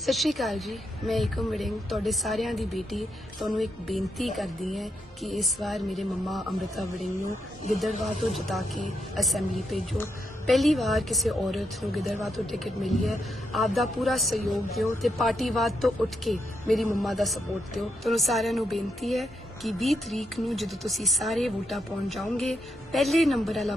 ਸਤਿ ਸ਼੍ਰੀ ਅਕਾਲ ਜੀ। ਮੈਂ ਏਕਮ ਵੜਿੰਗ ਤੁਹਾਡੇ ਸਾਰਿਆਂ ਦੀ ਬੇਟੀ। ਤੁਹਾਨੂੰ ਇੱਕ ਬੇਨਤੀ ਕਰਦੀ ਹੈ ਕਿ ਇਸ ਵਾਰ ਮੇਰੇ ਮੰਮਾ ਅੰਮ੍ਰਿਤਾ ਵੜਿੰਗ ਨੂੰ ਗਿੱਦੜਵਾ ਤੋਂ ਜਿਤਾ ਕੇ ਅਸੈਂਬਲੀ ਭੇਜੋ। ਪਹਿਲੀ ਵਾਰ ਕਿਸੇ ਔਰਤ ਨੂੰ ਗਿੱਦੜਵਾ ਤੋਂ ਟਿਕਟ ਮਿਲੀ ਹੈ। ਆਪ ਦਾ ਪੂਰਾ ਸਹਿਯੋਗ ਦਿਓ ਤੇ ਪਾਰਟੀਵਾਦ ਤੋਂ ਉੱਠ ਕੇ ਮੇਰੀ ਮੰਮਾ ਦਾ ਸਪੋਰਟ ਦਿਓ। ਤੁਹਾਨੂੰ ਸਾਰਿਆਂ ਨੂੰ ਬੇਨਤੀ ਹੈ ਕਿ 20 ਤਰੀਕ ਨੂੰ ਜਦੋਂ ਤੁਸੀਂ ਸਾਰੇ ਵੋਟਾਂ ਪਾਉਣ ਜਾਓਗੇ, ਪਹਿਲੇ ਨੰਬਰ ਵਾਲਾ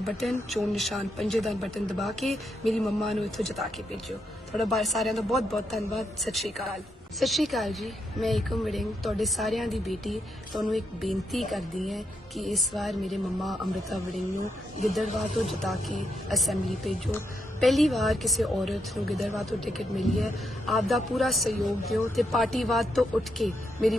ਬਟਨ ਚੋਣ ਨਿਸ਼ਾਨ ਪੰਜੇ ਦਾ ਬਟਨ ਦਬਾ ਕੇ ਮੇਰੀ ਮੰਮਾ ਨੂੰ ਇੱਥੋਂ ਜਿਤਾ ਕੇ ਭੇਜਿਓ। ਤੁਹਾਡਾ ਬਾਰ ਸਾਰਿਆਂ ਦਾ ਬਹੁਤ ਬਹੁਤ ਧੰਨਵਾਦ। ਸਤਿ ਸ਼੍ਰੀ ਅਕਾਲ। ਸਤਿ ਸ਼੍ਰੀ ਅਕਾਲ ਜੀ। ਮੈਂ ਏਕਮ ਵੜਿੰਗ, ਤੁਹਾਡੇ ਸਾਰਿਆਂ ਦੀ ਬੇਟੀ। ਤੁਹਾਨੂੰ ਇੱਕ ਬੇਨਤੀ ਕਰਦੀ ਹੈ ਕਿ ਇਸ ਵਾਰ ਮੇਰੇ ਮੰਮਾ ਅੰਮ੍ਰਿਤਾ ਵੜਿੰਗ ਨੂੰ ਗਿੱਦੜਵਾ ਤੋਂ ਜਿਤਾ ਕੇ ਅਸੈਂਬਲੀ ਭੇਜੋ। ਪਹਿਲੀ ਵਾਰ ਕਿਸੇ ਔਰਤ ਨੂੰ ਗਿੱਦੜਵਾ ਤੋਂ ਟਿਕਟ ਮਿਲੀ ਹੈ। ਆਪ ਦਾ ਪੂਰਾ ਸਹਿਯੋਗ ਦਿਓ ਤੇ ਪਾਰਟੀਵਾਦ ਤੋਂ ਉੱਠ ਕੇ ਮੇਰੀ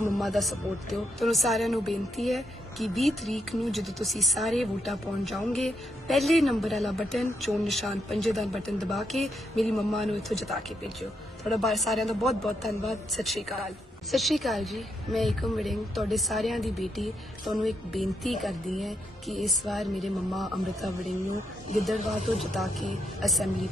ਮੰਮਾ ਦਾ ਸਪੋਰਟ ਦਿਓ। ਤੁਹਾਨੂੰ ਸਾਰਿਆਂ ਨੂੰ ਬੇਨਤੀ ਹੈ ਕਿ 20 ਤਰੀਕ ਨੂੰ ਜਦੋਂ ਤੁਸੀਂ ਸਾਰੇ ਵੋਟਾਂ ਪਾਉਣ ਜਾਓਗੇ, ਪਹਿਲੇ ਨੰਬਰ ਵਾਲਾ ਬਟਨ ਚੋਣ ਨਿਸ਼ਾਨ ਪੰਜੇ ਦਾ ਬਟਨ ਦਬਾ ਕੇ ਮੇਰੀ ਮੰਮਾ ਨੂੰ ਇੱਥੋਂ ਜਿਤਾ ਕੇ ਭੇਜਿਓ। ਤੁਹਾਡਾ ਬਾਰ ਸਾਰਿਆਂ ਦਾ ਬਹੁਤ ਬਹੁਤ ਧੰਨਵਾਦ। ਸਤਿ ਸ਼੍ਰੀ ਅਕਾਲ। ਸਤਿ ਸ਼੍ਰੀ ਅਕਾਲ ਜੀ। ਮੈਂ ਏਕਮ ਵੜਿੰਗ, ਤੁਹਾਡੇ ਸਾਰਿਆਂ ਦੀ ਬੇਟੀ। ਤੁਹਾਨੂੰ ਇੱਕ ਬੇਨਤੀ ਕਰਦੀ ਹੈ ਕਿ ਇਸ ਵਾਰ ਮੇਰੇ ਮੰਮਾ ਅੰਮ੍ਰਿਤਾ ਵੜਿੰਗ ਨੂੰ ਗਿੱਦੜਵਾ ਤੋਂ ਜਿਤਾ ਕੇ ਅਸੈਂਬਲੀ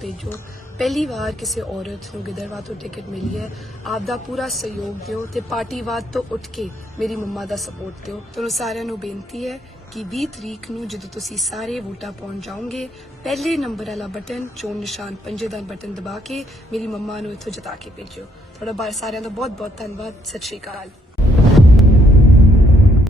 ਭੇਜੋ। ਪਹਿਲੀ ਵਾਰ ਕਿਸੇ ਔਰਤ ਨੂੰ ਗਿੱਦੜਵਾ ਤੋਂ ਟਿਕਟ ਮਿਲੀ ਹੈ। ਆਪ ਦਾ ਪੂਰਾ ਸਹਿਯੋਗ ਦਿਓ ਤੇ ਪਾਰਟੀਵਾਦ ਤੋਂ ਉੱਠ ਕੇ ਮੇਰੀ ਮੰਮਾ ਦਾ ਸਪੋਰਟ ਦਿਓ। ਤੁਹਾਨੂੰ ਸਾਰਿਆਂ ਨੂੰ ਬੇਨਤੀ ਹੈ ਕਿ 20 ਤਰੀਕ ਨੂੰ ਜਦੋਂ ਤੁਸੀਂ ਸਾਰੇ ਵੋਟਾਂ ਪਾਉਣ ਜਾਓਗੇ, ਪਹਿਲੇ ਨੰਬਰ ਵਾਲਾ ਬਟਨ ਚੋਣ ਨਿਸ਼ਾਨ ਪੰਜੇ ਦਾ ਬਟਨ ਦਬਾ ਕੇ ਮੇਰੀ ਮੰਮਾ ਨੂੰ ਇੱਥੋਂ ਜਿਤਾ ਕੇ ਭੇਜਿਓ। ਤੁਹਾਡਾ ਬਾਰ ਸਾਰਿਆਂ ਦਾ ਬਹੁਤ ਬਹੁਤ ਧੰਨਵਾਦ। ਸਤਿ ਸ਼੍ਰੀ ਅਕਾਲ।